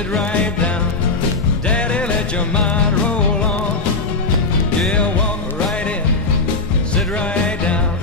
Sit right down. Daddy, let your mind roll on. Yeah, walk right in, sit right down.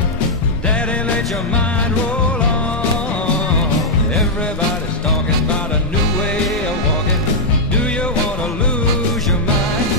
Daddy, let your mind roll on. Everybody's talking about a new way of walking. Do you want to lose your mind?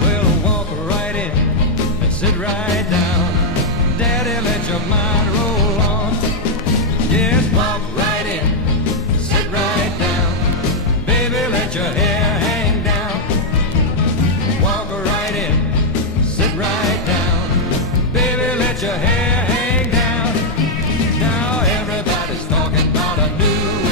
Well, walk right in and sit right down. Daddy, let your mind roll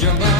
Jump.